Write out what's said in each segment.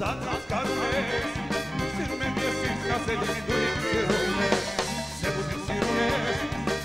Satan's carune Sirune piesin ca se dimidui Sirune Se putin sirune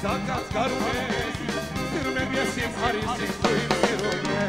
Satan's carune Sirune piesin harisin tui Sirune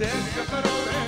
Descătărone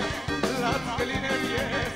Lați pe linie vies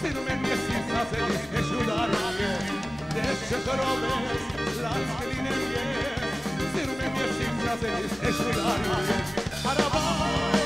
Sirune piesin ca se dimidui Șudarune Descătărone Lați pe linie vies Sirune piesin ca se dimidui Șudarune Arabaa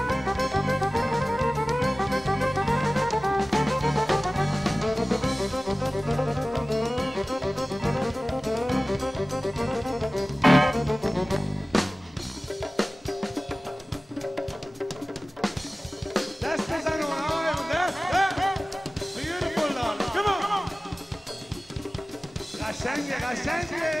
قشنگ. قشنگه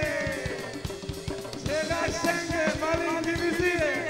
چه قشنگه مال انگلیسیه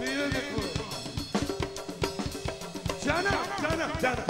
بیوتیفول. جانم جانم جانم.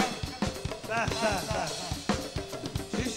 به به به. چی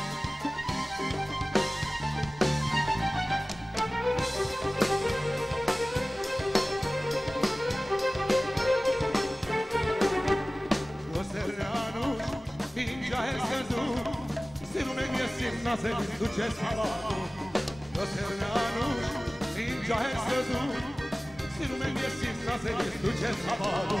li duce sabato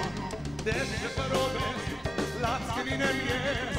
Desce perobes Las crine mies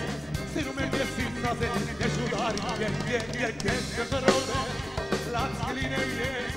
Si lume mie simna se li deșudari Ye ye ye Desce perobes Las crine mies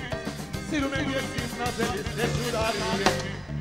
Si lume mie simna se li deșudari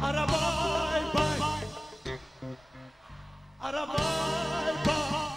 Arabai bai Arabai bai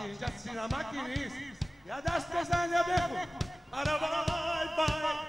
Patinja, Sina maquinista. e a das pessoas de beco. Arabai, pai.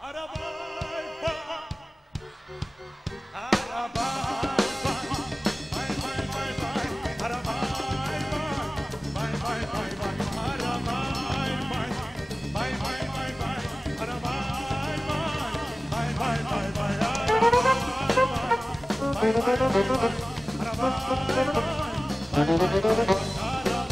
Arabai, pai. Arabai. Bye. Bye.